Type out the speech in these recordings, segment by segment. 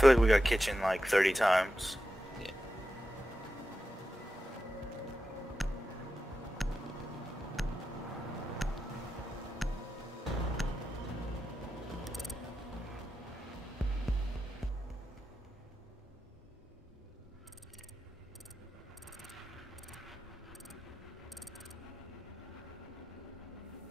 feel like we got kitchen like 30 times.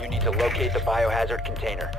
You need to locate the biohazard container.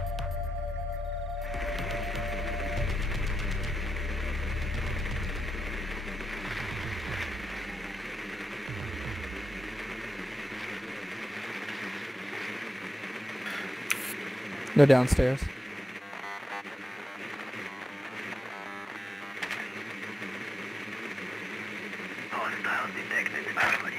They're downstairs.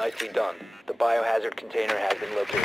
Nicely done. The biohazard container has been located.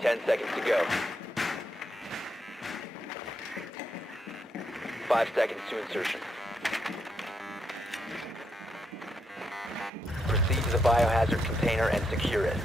Ten seconds to go. Five seconds to insertion. Proceed to the biohazard container and secure it.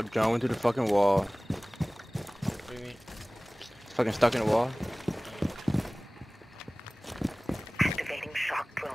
John went through the fucking wall. What do you mean? Fucking stuck in the wall. Activating shock drone.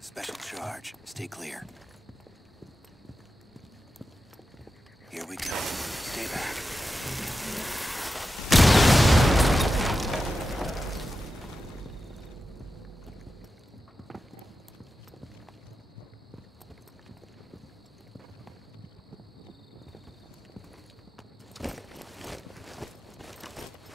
Special charge. Stay clear. Here we go. Stay back.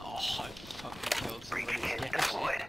Oh, I fucking killed somebody. Breach kit Yes. deployed.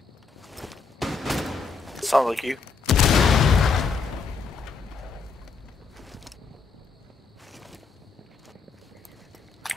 Sounds like you.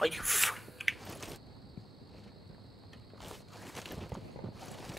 Are you f-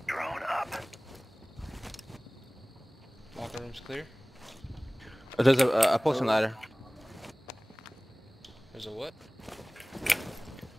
Drone up. Locker room's clear. Uh, There's a, a, a potion ladder. There's a what?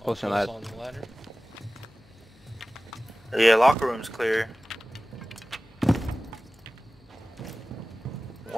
Potion Pulse ladder. on the ladder. Yeah, locker room's clear.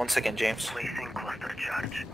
One second, James. Placing cluster charge.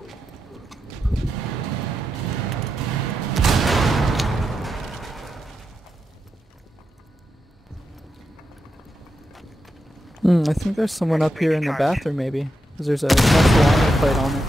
Hmm, I think there's someone up here in the bathroom maybe. Because there's a armor plate on it.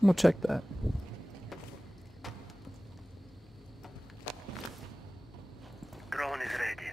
We'll check that. Drone is ready.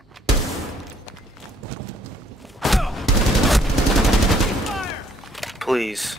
Please.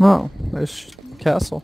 Oh, there's Castle.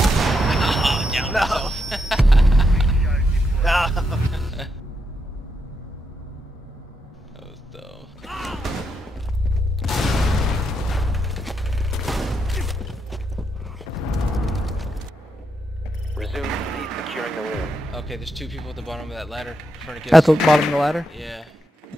Oh, down no. no. That was dumb. Resume cease securing the room. Okay. Okay, there's two people at the bottom of that ladder trying to get At the bottom of the ladder? Yeah,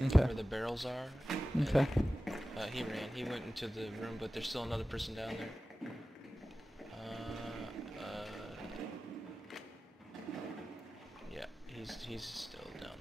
Okay. where the barrels are. Okay. Uh, he ran. He went into the room, but there's still another person down there. Uh, uh, yeah, he's he's still down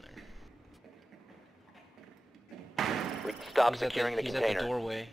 there. Re- Stop he's at securing the, he's at the doorway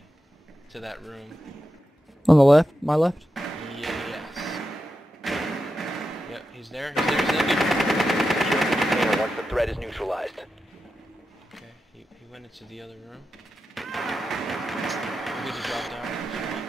to that room. On the left? My left? He's there. He's there. He's there. Container once the threat is neutralized. Okay, he, he went into the other room. You good to drop down if you want.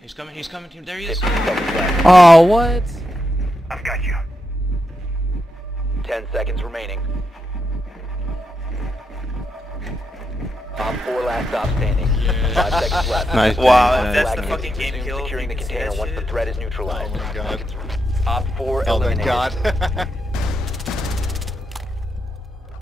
He's coming, he's coming to him. There he is. 15 seconds left. Oh, what? I've got you. 10 seconds remaining. Op 4 last stop standing. 5 seconds left. Nice. Wow, bang, that's nice the fucking game Resume kill. securing the You can see container that once the shit? threat is neutralized. Oh my god. OpFor Oh thank eliminated. god.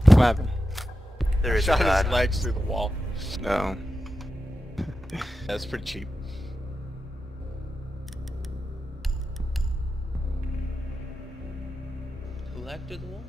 What happened? There is a Shot his legs through the wall. No. That's pretty cheap. Who lagged through the wall?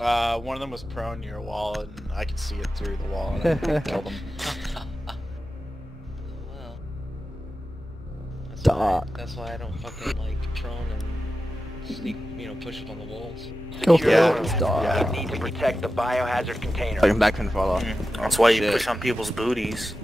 Uh, one of them was prone near a wall, and I could see it through the wall, and I killed him. well. That's why, that's why I don't fucking like prone and sneak, you know, push up on the walls. Go Secure for the it, room. need to protect the biohazard container. Fucking back fin fall off. Mm, That's why you Shit. push on people's booties.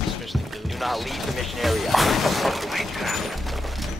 Especially dudes. Do not leave the mission area.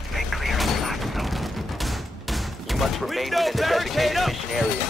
Stay clear of the blast zone. You must remain within the designated mission area.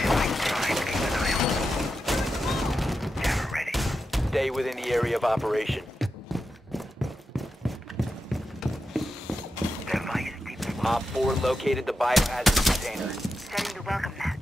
Killing time. Keep an eye on. Jammer ready. Stay within the area of operation. OpFor located the biohazard container. Setting the welcome mat.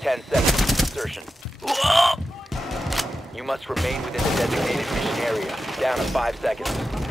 10 seconds. Insertion. You must remain within the designated mission area. Down to 5 seconds.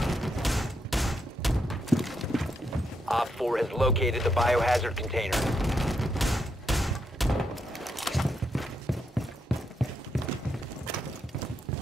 Op 4 has located the biohazard container.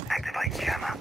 Activate jammer.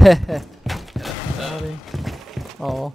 Heh Sorry. Oh.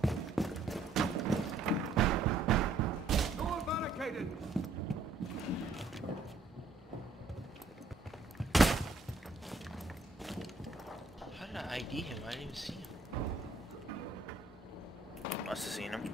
How did I ID him? I didn't even see him. Must have seen him.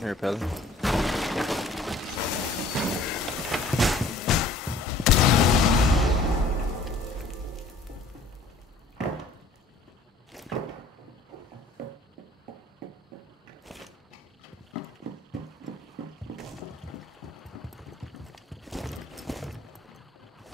Here.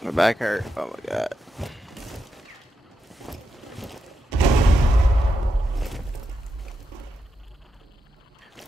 My back hurt. Oh my god.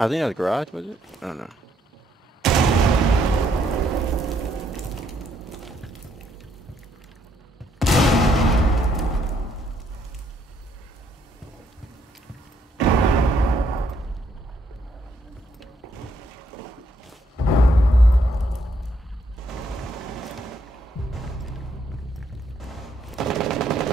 I think that was garage, was it? I don't know.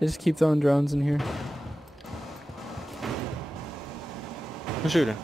They just keep throwing drones in here. Who's shooting?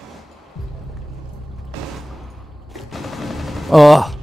Oh.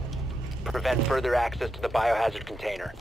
Prevent further access to the biohazard container.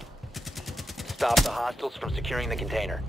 Stop the hostiles from securing the container.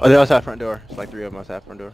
Oh, they're outside front door. It's like three of them outside front door.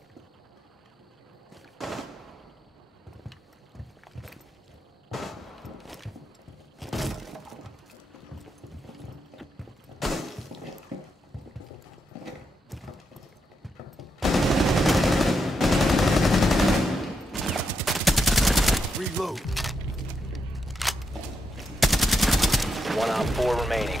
Four remaining.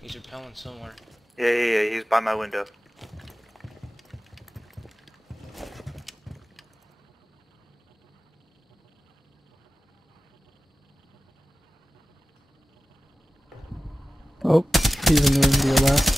He's repelling somewhere. Yeah, yeah, yeah. He's by my window. Oh, he's in the room to your left.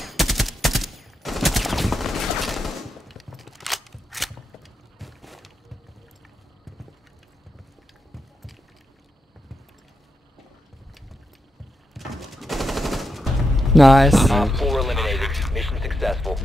Nice. OpFor eliminated. Mission successful.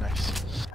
Nice.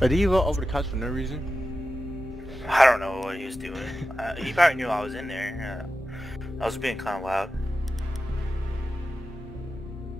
But did you go over the couch for no reason? I don't know what he was doing. Uh, he probably knew I was in there. Uh, I was being kind of loud.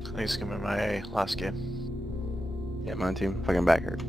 I think it's gonna be my last game. Yeah, mine too. Fucking back hurt.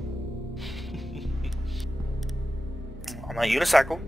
On my unicycle.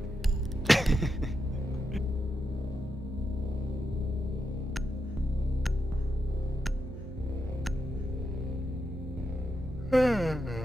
hmm.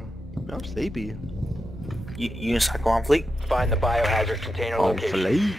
I'm sleepy. U- unicycle on fleet. Find the biohazard container On location. fleek.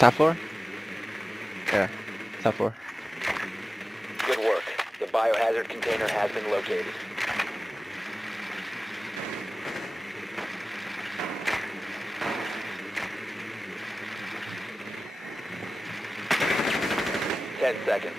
Top floor? Yeah, top floor. Good work. The biohazard container has been located. Ten seconds.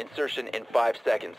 Insertion in five seconds.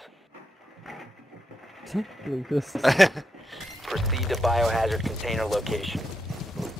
Lucas. Proceed to biohazard container location.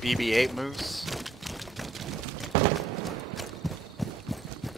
BB-8 moves.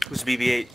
Who's BB-8?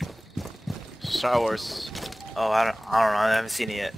Star Wars. Oh, I don't, I don't know. I haven't seen it yet.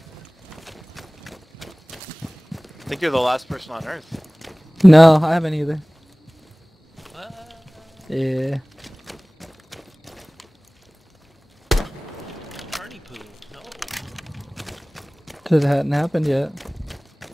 I think you're the last person on Earth. No, I haven't either. What? Yeah. Party poo. No. It hadn't happened yet.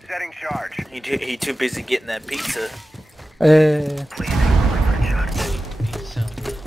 Setting charge. He too, he too busy getting that pizza. Eh. Eh. Hey. Pizza sound good.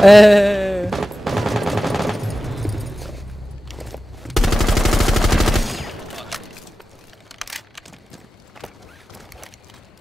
Hey.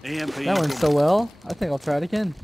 EMP. That went so well. I think I'll try it again.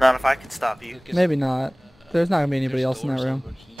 Not if I can stop you. Maybe not. There's not gonna be anybody else in that room. over to you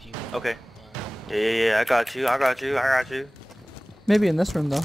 if you- Okay. Yeah, yeah, yeah. I got you. I got you. I got you. Maybe in this room though.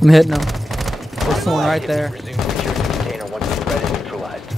I'm hitting him. There's someone right there. Resume securing the container once the threat is neutralized.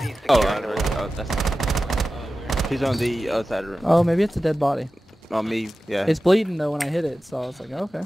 Cease Oh, securing the room. oh, that's, Oh, he's on the other side of the room. Oh, maybe it's a dead body. On me, yeah. It's bleeding though when I hit it, so I was like, oh, okay.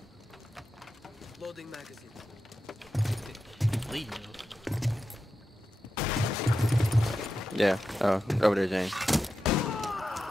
Loading magazine. Bleeding yeah. Oh, over there, James.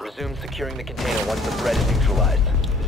Resume securing the container once the threat is neutralized.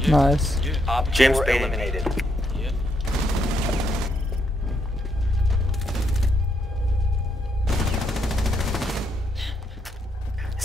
Nice. Yeah. Op James eliminated.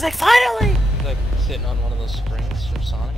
Yeah. He's like, finally! He's like sitting on one of those springs from Sonic.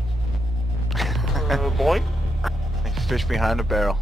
Uh, boy. Like fish behind a barrel.